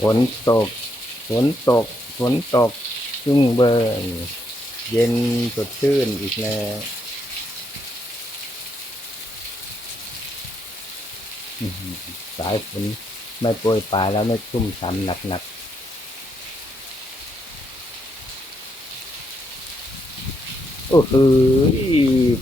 ฝนตก ฝนตก ฝนตกจุ้งเบิงเย็นสดชื่นอีกแล้วสายฝนไม่โปรยปลายแล้วไม่ชุ่มฉ่ำหนักหนักๆโอ้โห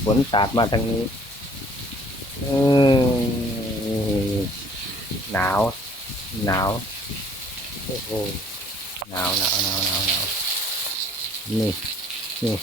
ฝนสาดมาทางนี้หนาว หนาว โอ้โหหนาวหนาวหนาวหนาวหนาวนี่นี่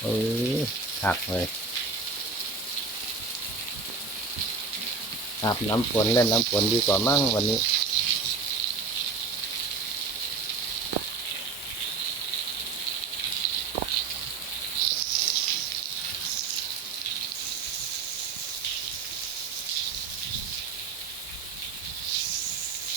เออขักเลยอาบน้ำฝนเล่นน้ำฝนดีกว่ามั่งวันนี้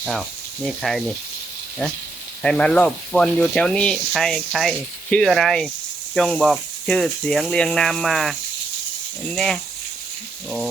อ้าว นี่ใครนี่นะใครมาลบฝนอยู่แถวนี้ ใครใครชื่ออะไร จงบอกชื่อเสียงเรียงนามมาแน่โอ้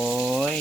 ย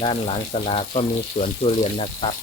ด้านหลังสลาก็มีสวนทุเรียนนะครับ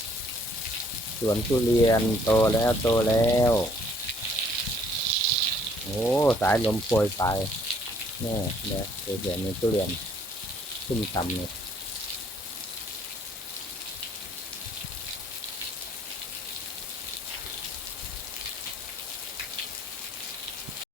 สวนทุเรียนโตแล้วโตแล้ว โอ้ สายลมโปรยไปแน่เนี่ยเดี๋ยวนี้ทุเรียนชุ่มฉ่ำเลย